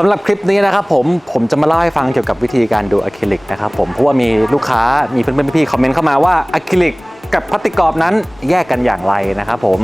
สำหรับคลิปนี้นะครับผมผมจะมาเล่าให้ฟังเกี่ยวกับวิธีการดูอะคริลิกนะครับผมเพราะว่ามีลูกค้ามีเพื่อนๆพี่ๆคอมเมนต์เข้ามาว่าอะคริลิกกับพลาสติกกรอบนั้นแยกกันอย่างไรนะครับผม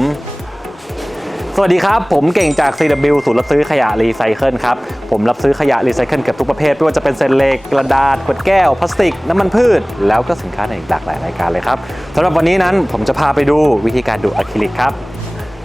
สวัสดีครับ ผมเก่งจาก CW ศูนย์รับซื้อขยะรีไซเคิลครับ ผมรับซื้อขยะรีไซเคิลเกือบทุกประเภทไม่ว่าจะเป็นเศษเหล็กกระดาษขวดแก้วพลาสติกน้ำมันพืช แล้วก็สินค้าในอีกหลากหลายรายการเลยครับสำหรับวันนี้นั้นผมจะพาไปดูวิธีการดูอะคริลิกครับ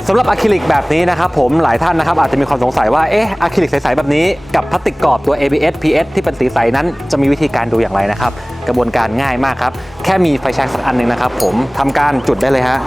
สำหรับอะคริลิกแบบนี้นะครับผมหลายท่านนะครับอาจจะมีความสงสัยว่าเอ๊ะอะคริลิกใสๆแบบนี้กับพลาสติกกรอบตัว ABS PS ที่เป็นสีใสนั้นจะมีวิธีการดูอย่างไรนะครับ กระบวนการง่ายมากครับ แค่มีไฟแช็กสักอันหนึ่งนะครับผมทำการจุดได้เลยฮะ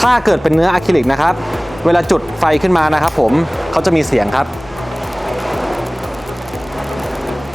ถ้าเกิดเป็นเนื้ออะคริลิกนะครับเวลาจุดไฟขึ้นมานะครับผมเขาจะมีเสียงครับ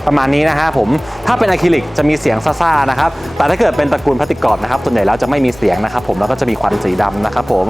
ประมาณนี้นะฮะผมถ้าเป็นอะคริลิกจะมีเสียงซ่าๆนะครับแต่ถ้าเกิดเป็นตระกูลพลาสติกกรอบนะครับส่วนใหญ่แล้วจะไม่มีเสียงนะครับผมแล้วก็จะมีควันสีดำนะครับผม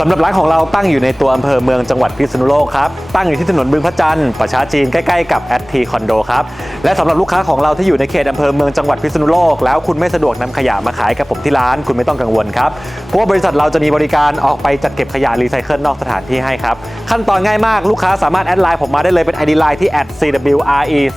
สำหรับร้านของเราตั้งอยู่ในตัวอำเภอเมืองจังหวัดพิษณุโลกครับ ตั้งอยู่ที่ถนนบึงพระจันทร์ประชาจีนใกล้ๆกับแอดทีคอนโดครับ และสำหรับลูกค้าของเราที่อยู่ในเขตอำเภอเมืองจังหวัดพิษณุโลก แล้วคุณไม่สะดวกนำขยะมาขายกับผมที่ร้าน คุณไม่ต้องกังวลครับ เพราะว่าบริษัทเราจะมีบริการออกไปจัดเก็บขยะรีไซเคิลนอกสถานที่ให้ครับ ขั้นตอนง่ายมากลูกค้าสามารถแอดไลน์ผมมาได้เลยเป็น ID ไลน์ที่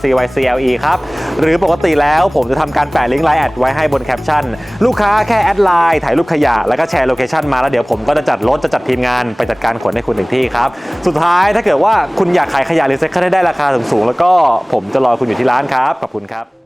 @cwrecycle ครับหรือปกติแล้วผมจะทำการแปะลิงก์ไลน์แอดไว้ให้บนแคปชั่นลูกค้าแค่แอดไลน์ถ่ายรูปขยะแล้วก็แชร์โลเคชันมาแล้วเดี๋ยวผมก็จะจัดรถจะจัดทีมงานไปจัดการขนให้คุณถึงที่ครับ สุดท้ายถ้าเกิดว่าคุณอยากขายขยะรีไซเคิลให้ได้ราคาสูงๆแล้วก็ผมจะรอคุณอยู่ที่ร้านครับขอบคุณครับ